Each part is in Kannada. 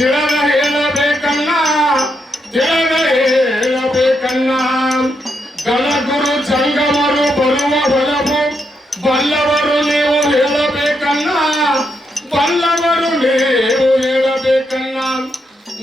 ತಿಳಿದ ಹೇಳಬೇಕನ್ನ ತಿಳಿದ ಹೇಳಬೇಕನ್ನ ಗಣಗುರು ಜಂಗಮರು ಬರುವ ಹೊರಬು ಬಲ್ಲವರು ನೀವು ಹೇಳಬೇಕನ್ನ ಬಲ್ಲವರು ನೀವು ಹೇಳಬೇಕನ್ನ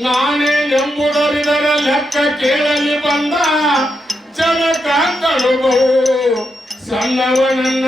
ನಾನೇ ಎಂಬುದರಿದರ ಲೆಕ್ಕ ಕೇಳಲಿ ಬಂದ ಜನಕ ಕಳುಬಹು ಸಣ್ಣವನನ್ನ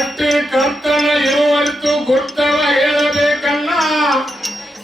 ಸೃಷ್ಟಿ ಕರ್ತನ ಇರುವರಿತು ಗುರ್ತವ ಹೇಳಬೇಕನ್ನ.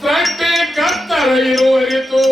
ಸತ್ಯ ಕರ್ತನ ಇರುವರಿತು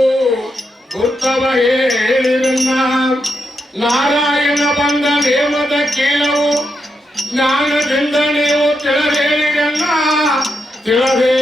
ಗುರ್ತವ ಹೇಳಿರನ್ನ. ನಾರಾಯಣ ಬಂದ ನೇಮದ ಕೀಳವು, ಜ್ಞಾನದಿಂದ ನೀವು ತಿಳಿದೇಳಿರನ್ನ ತಿಳಿದೇಳಿರನ್ನ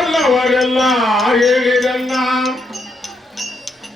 ಬಲ್ಲವರೆಲ್ಲ ಹೇಳಿದನ್ನ.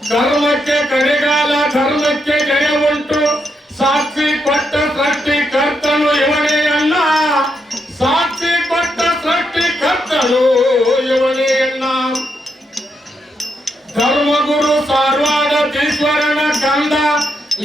ಕರ್ಮಕ್ಕೆ ಕಡೆಗಾಲ, ಧರ್ಮಕ್ಕೆ ಜಯ ಉಂಟು. ಸಾಕ್ಷಿ ಕೊಟ್ಟ ಸೃಷ್ಟಿ ಕರ್ತನು ಇವನೇ ಅಲ್ಲ. ಸಾಕ್ಷಿ ಕೊಟ್ಟ ಸೃಷ್ಟಿ ಕರ್ತನು ಇವನೇ ಅಲ್ಲ. ಧರ್ಮಗುರು ಸಾರ್ವಾಡತೀಶ್ವರನ ಕಂದ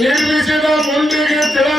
ನಿರ್ಮಿಸಿದ ಮುಂದಿಗೆ ತಿಳಿದ